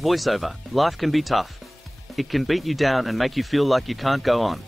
Voiceover, life can be tough. It can beat you down and make you feel like you can't go on.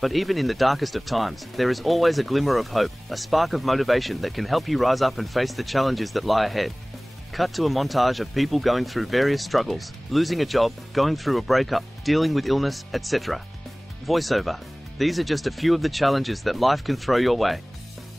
But even in the darkest of times, there is always a glimmer of hope, a spark of motivation that can help you rise up and face the challenges that lie ahead. Cut to a montage of people going through various struggles, losing a job, going through a breakup, dealing with illness, etc. Voiceover. These are just a few of the challenges that life can throw your way.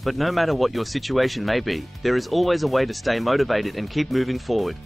But no matter what your situation may be, there is always a way to stay motivated and keep moving forward.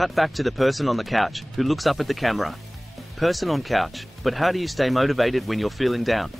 Cut back to the person on the couch, who looks up at the camera. Person on couch, but how do you stay motivated when you're feeling down?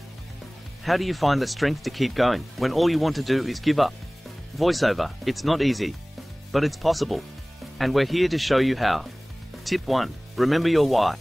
How do you find the strength to keep going, when all you want to do is give up? Voiceover, it's not easy. But it's possible. And we're here to show you how. Tip 1. Remember your why.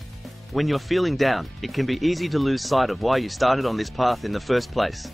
When you're feeling down, it can be easy to lose sight of why you started on this path in the first place.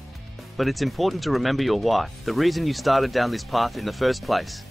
But it's important to remember your why, the reason you started down this path in the first place.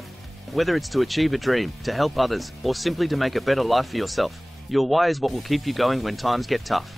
Whether it's to achieve a dream, to help others, or simply to make a better life for yourself, your why is what will keep you going when times get tough.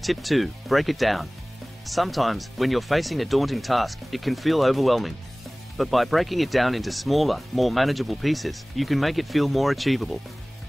Tip 2. Break it down. Sometimes, when you're facing a daunting task, it can feel overwhelming. But by breaking it down into smaller, more manageable pieces, you can make it feel more achievable.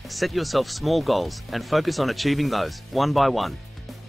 Set yourself small goals, and focus on achieving those, one by one.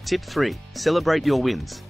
Tip 3. Celebrate your wins.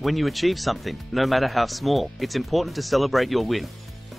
When you achieve something, no matter how small, it's important to celebrate your win.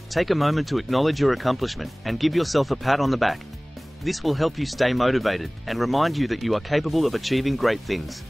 Take a moment to acknowledge your accomplishment, and give yourself a pat on the back. This will help you stay motivated, and remind you that you are capable of achieving great things.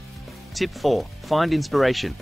Tip 4. Find inspiration.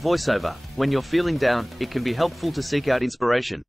Voiceover. When you're feeling down, it can be helpful to seek out inspiration.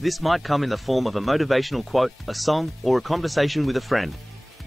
This might come in the form of a motivational quote, a song, or a conversation with a friend.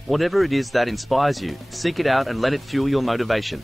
Whatever it is that inspires you, seek it out and let it fuel your motivation.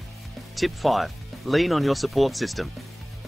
Tip 5. Lean on your support system.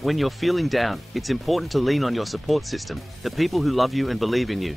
When you're feeling down, it's important to lean on your support system, the people who love you and believe in you.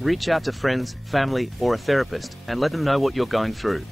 Reach out to friends, family, or a therapist, and let them know what you're going through.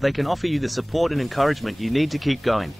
They can offer you the support and encouragement you need to keep going.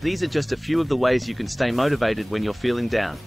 These are just a few of the ways you can stay motivated when you're feeling down.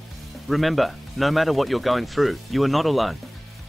Remember, no matter what you're going through, you are not alone.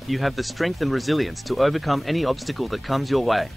You have the strength and resilience to overcome any obstacle that comes your way.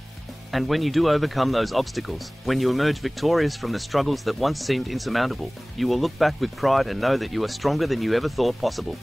And when you do overcome those obstacles, when you emerge victorious from the struggles that once seemed insurmountable, you will look back with pride and know that you are stronger than you ever thought possible.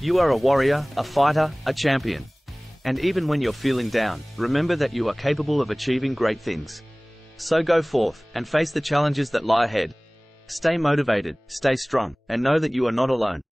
You are a warrior, a fighter, a champion. And even when you're feeling down, remember that you are capable of achieving great things. So go forth, and face the challenges that lie ahead. Stay motivated, stay strong, and know that you are not alone.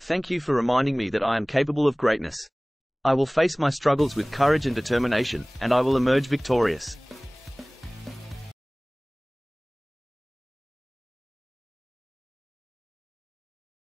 Thank you for reminding me that I am capable of greatness. I will face my struggles with courage and determination, and I will emerge victorious.